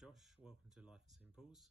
Josh. Welcome to Life at St. Paul's.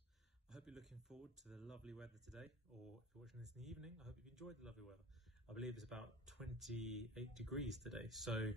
I hope you're looking forward to the lovely weather today, or if you're watching this in the evening, I hope you've enjoyed the lovely weather. I believe it's about 28 degrees today, so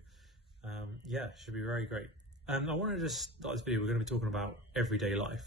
um, yeah, should be very great. And I want to just start this video, we're going to be talking about everyday life.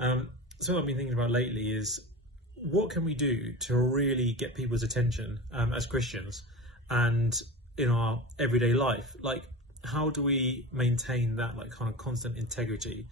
Um, something I've been thinking about lately is what can we do to really get people's attention um, as Christians and in our everyday life? Like, how do we maintain that like kind of constant integrity?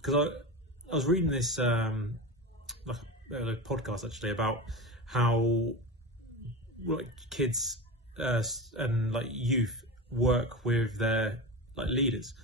Because I, I was reading this um, podcast actually about how like kids uh, and like youth work with their like leaders,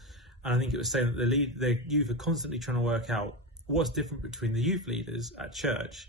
and I think it was saying that the lead the youth are constantly trying to work out what's different between the youth leaders at church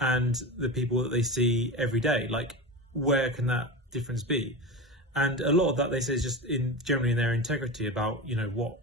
and the people that they see every day. Like, where can that difference be? And a lot of that they say is just in generally in their integrity about you know what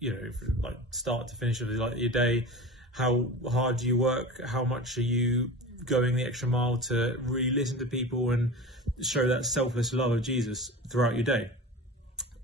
you know like start to finish of like your day how hard do you work how much are you going the extra mile to really listen to people and show that selfless love of jesus throughout your day.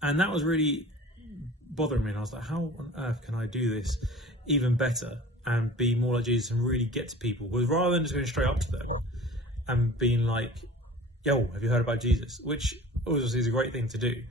And that was really bothering me and i was like how on earth can i do this even better and be more like jesus and really get to people? Because rather than just going straight up to them and being like yo have you heard about jesus? Which obviously is a great thing to do.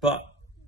But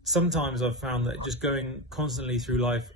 sometimes I've found that just going constantly through life,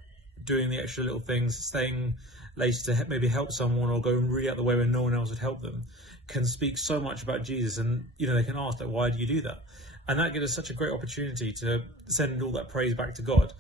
doing the extra little things, staying late to maybe help someone or going really out the way when no one else would help them, can speak so much about Jesus. And, you know, they can ask, like, why do you do that? And that gives us such a great opportunity to send all that praise back to God.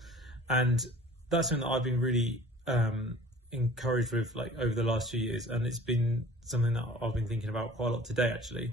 And that's something that I've been really um, encouraged with, like, over the last few years. And it's been something that I've been thinking about quite a lot today, actually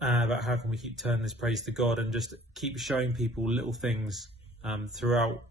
uh, about how can we keep turning this praise to God and just keep showing people little things um, throughout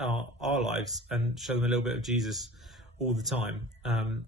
our, our lives and show them a little bit of Jesus all the time um,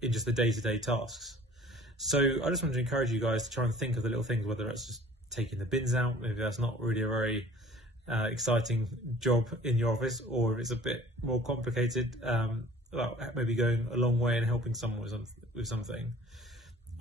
in just the day-to-day tasks. So I just wanted to encourage you guys to try and think of the little things, whether it's just taking the bins out, maybe that's not really a very uh, exciting job in your office, or if it's a bit more complicated, um, about maybe going a long way and helping someone with, some, with something.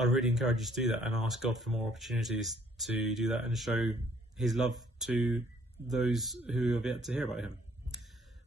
I really encourage you to do that and ask God for more opportunities to do that and show His love to those who have yet to hear about Him.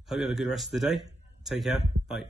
Hope you have a good rest of the day. Take care. Bye.